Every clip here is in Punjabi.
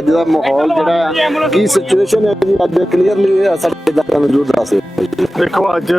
ਅੱਜ ਦਾ ਮਾਹੌਲ ਜਿਹੜਾ ਹੈ ਕੀ ਸਿਚੁਏਸ਼ਨ ਹੈ ਜੀ ਅੱਜ ਕਲੀਅਰਲੀ ਸਾਡੇ ਨੂੰ ਜਰੂਰ ਦੱਸ ਦਿਓ ਦੇਖੋ ਅੱਜ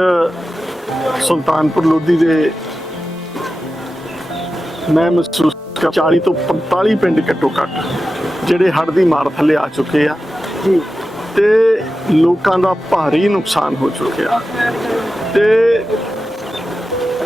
ਸੁਲਤਾਨਪੁਰ ਲੋਧੀ ਦੇ ਮੈਂ ਮਹਿਸੂਸ ਕਰ 40 ਤੋਂ 45 ਪਿੰਡ ਘੱਟੋ ਘੱਟ ਜਿਹੜੇ ਹੜ੍ਹ ਦੀ ਮਾਰ ਥੱਲੇ ਆ ਚੁੱਕੇ ਆ। ਜੀ। ਤੇ ਲੋਕਾਂ ਦਾ ਭਾਰੀ ਨੁਕਸਾਨ ਹੋ ਚੁੱਕਿਆ। ਤੇ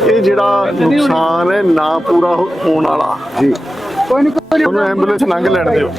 ਇਹ ਜਿਹੜਾ ਨੁਕਸਾਨ ਹੈ ਨਾ ਪੂਰਾ ਹੋਣ ਵਾਲਾ। ਜੀ। ਉਹਨੂੰ ਐਂਬੂਲੈਂਸ ਲੰਘ ਲੈਣ ਦਿਓ।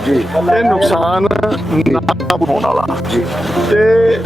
ਇਹ ਨੁਕਸਾਨ ਨਾ ਹੋਣ ਵਾਲਾ। ਤੇ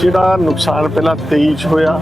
ਜਿਹੜਾ ਨੁਕਸਾਨ ਪਹਿਲਾਂ 23 ਚ ਹੋਇਆ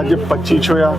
ਅੱਜ 25 ਚ ਹੋਇਆ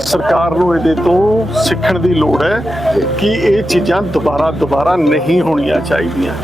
ਸਰਕਾਰ ਨੂੰ ਇਹਦੇ ਤੋਂ ਸਿੱਖਣ ਦੀ ਲੋੜ ਹੈ ਕਿ ਇਹ ਚੀਜ਼ਾਂ ਦੁਬਾਰਾ ਦੁਬਾਰਾ ਨਹੀਂ ਹੋਣੀਆਂ ਚਾਹੀਦੀਆਂ।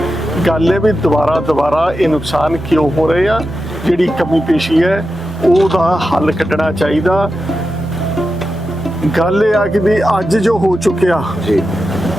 ਗੱਲ ਹੈ ਵੀ ਦੁਬਾਰਾ ਦੁਬਾਰਾ ਇਹ ਨੁਕਸਾਨ ਕਿਉਂ ਹੋ ਰਹੇ ਆ? ਜਿਹੜੀ ਕਮੀ ਪੇਸ਼ੀ ਹੈ ਉਹਦਾ ਹੱਲ ਕੱਢਣਾ ਚਾਹੀਦਾ। ਗੱਲ ਇਹ ਆ ਕਿ ਵੀ ਅੱਜ ਜੋ ਹੋ ਚੁੱਕਿਆ ਜੀ।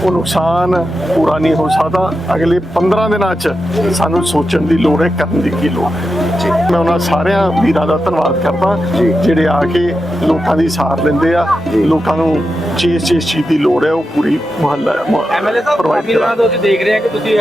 ਉਹ ਨੁਕਸਾਨ ਪੂਰਾ ਨਹੀਂ ਹੋ ਸਕਦਾ। ਅਗਲੇ 15 ਦਿਨਾਂ 'ਚ ਸਾਨੂੰ ਸੋਚਣ ਦੀ ਲੋੜ ਹੈ ਕਰਨ ਦੀ ਕੀ ਲੋੜ ਹੈ। ਜੀ। ਮੈਂ ਉਹਨਾਂ ਸਾਰਿਆਂ ਵੀਰਾਂ ਦਾ ਧੰਨਵਾਦ ਕਰਦਾ। ਜਿਹੜੇ ਆ ਕੇ ਲੋਕਾਂ ਦੀ ਸਾਰ ਲੈਂਦੇ ਆ। ਲੋਕਾਂ ਨੂੰ ਜਿਸ ਚੀਜ਼ ਦੀ ਲੋੜ ਹੈ ਉਹ ਪੂਰੀ ਮੁਹੱਲਾ ਐਮਐਲਏ ਸਾਹਿਬ ਦਿਨਾਂ ਤੋਂ ਅਸੀਂ ਦੇਖ ਰਹੇ ਹਾਂ ਕਿ ਤੁਸੀਂ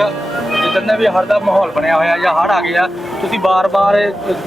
ਜਿੱਦਣ ਵੀ ਹੜ ਦਾ ਮਾਹੌਲ ਬਣਿਆ ਹੋਇਆ ਜਾਂ ਹੜ੍ਹ ਆ ਗਿਆ। ਤੁਸੀਂ ਬਾਰ-ਬਾਰ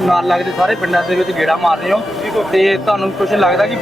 ਨਾਲ ਲੱਗਦੇ ਸਾਰੇ ਪਿੰਡਾਂ ਦੇ ਵਿੱਚ ਗੇੜਾ ਮਾਰ ਰਹੇ ਹੋ। ਤੇ ਤੁਹਾਨੂੰ ਕੁਝ ਲੱਗਦਾ ਕਿ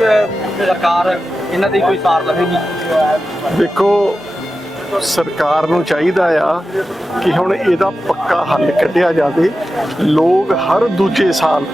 ਸਰਕਾਰ ਇਹਨਾਂ ਦੀ ਕੋਈ ਸਾਰ ਲਵੇਗੀ ਦੇਖੋ ਸਰਕਾਰ ਨੂੰ ਚਾਹੀਦਾ ਆ ਕਿ ਹੁਣ ਇਹਦਾ ਪੱਕਾ ਹੱਲ ਕੱਢਿਆ ਜਾਵੇ। ਲੋਕ ਹਰ ਦੂਜੇ ਸਾਲ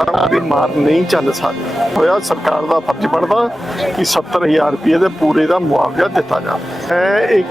ਹੜ੍ਹਾਂ ਦੀ ਮਾਰ ਨਹੀਂ ਚੱਲ ਸਕਦੇ। ਹੋਇਆ ਸਰਕਾਰ ਦਾ ਫਰਜ਼ ਬਣਦਾ ਕਿ 70000 ਰੁਪਏ ਦੇ ਪੂਰੇ ਦਾ ਮੁਆਵਜ਼ਾ ਦਿੱਤਾ ਜਾਵੇ। ਮੈਂ ਇੱਕ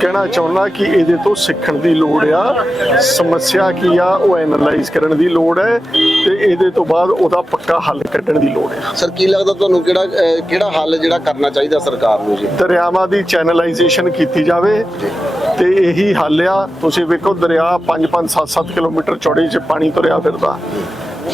ਕਹਿਣਾ ਚਾਹੁੰਦਾ ਕਿ ਇਹਦੇ ਤੋਂ ਸਿੱਖਣ ਦੀ ਲੋੜ ਆ। ਸਮੱਸਿਆ ਕੀ ਆ ਉਹ ਐਨਲਾਈਜ਼ ਕਰਨ ਦੀ ਲੋੜ ਹੈ ਤੇ ਇਹਦੇ ਤੋਂ ਬਾਅਦ ਉਹਦਾ ਪੱਕਾ ਹੱਲ ਕੱਢਣ ਦੀ ਲੋੜ ਹੈ। ਸਰ ਕੀ ਲੱਗਦਾ ਤੁਹਾਨੂੰ ਕਿਹੜਾ ਕਿਹੜਾ ਹੱਲ ਜਿਹੜਾ ਕਰਨਾ ਚਾਹੀਦਾ ਸਰਕਾਰ ਨੂੰ ਜੀ? ਦਰਿਆਵਾਂ ਦੀ ਚੈਨਲਾਈਜੇਸ਼ਨ ਕੀਤੀ ਜਾਵੇ। ਤੇ ਇਹੀ ਹੱਲ ਆ। ਤੁਸੀਂ ਵੇਖੋ ਦਰਿਆ 5-5 7-7 ਕਿਲੋਮੀਟਰ ਚੌੜੇ 'ਚ ਪਾਣੀ ਤੁਰਿਆ ਫਿਰਦਾ।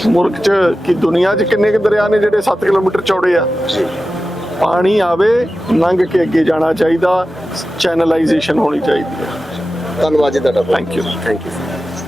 ਮੁਲਕ 'ਚ ਕਿ ਦੁਨੀਆ 'ਚ ਕਿੰਨੇ ਕੁ ਦਰਿਆ ਨੇ ਜਿਹੜੇ 7 ਕਿਲੋਮੀਟਰ ਚੌੜੇ ਆ? ਪਾਣੀ ਆਵੇ ਲੰਘ ਕੇ ਅੱਗੇ ਜਾਣਾ ਚਾਹੀਦਾ। ਚੈਨਲਾਈਜੇਸ਼ਨ ਹੋਣੀ ਚਾਹੀਦੀ ਹੈ ਧੰਨਵਾਦ ਜੀ ਤੁਹਾਡਾ ਥੈਂਕ ਯੂ ਥੈਂਕ ਯੂ